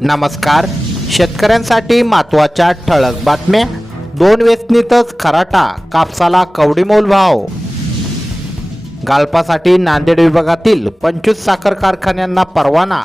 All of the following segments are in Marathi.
नमस्कार. शेतकऱ्यांसाठी महत्त्वाच्या ठळक बातम्या. दोन वेचणीतच खराटा कापसाला कवडीमोल भाव. गाळपासाठी नांदेड विभागातील पंचवीस साखर कारखान्यांना परवाना.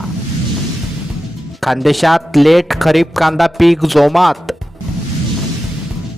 खानदेशात लेट खरीप कांदा पीक जोमात.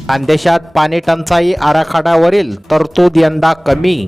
खानदेशात पाणी टंचाई आराखड्यावरील तरतूद यंदा कमी.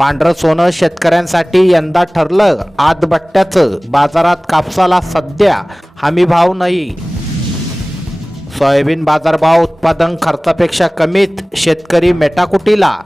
पांढरं सोनं शेतकऱ्यांसाठी यंदा ठरलं. आदबट्ट्याचं बाजारात कापसाला सध्या हमी भाव नाही. सोयाबीन बाजारभाव उत्पादन खर्चापेक्षा कमीत शेतकरी मेटाकुटीला.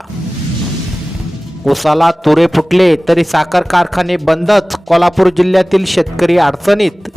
उसाला तुरे फुटले तरी साखर कारखाने बंदच कोल्हापूर जिल्ह्यातील शेतकरी अडचणीत.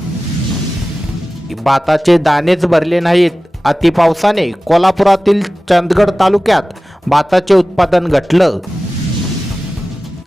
भाताचे दाणेच भरले नाहीत. अतिपावसाने कोल्हापुरातील चंदगड तालुक्यात भाताचे उत्पादन घटलं.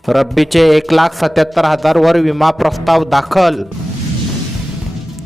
रब्बीचे एक लाख सत्याहत्तर हजार वर विमा प्रस्ताव दाखल.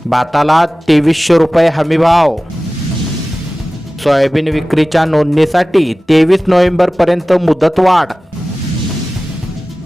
भाताला तेवीसशे रुपये हमीभाव सोयाबीन विक्रीच्या नोंदणीसाठी तेवीस नोव्हेंबर पर्यंत मुदतवाढ.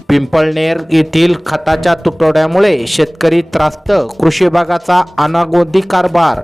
पिंपळनेर येथील खताच्या तुटवड्यामुळे शेतकरी त्रास्त कृषी विभागाचा अनागोंदी कारभार.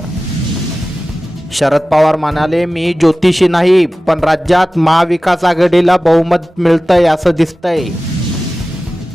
शरद पवार म्हणाले मी ज्योतिषी नाही पण राज्यात महाविकास आघाडीला बहुमत मिळतंय असं दिसतंय.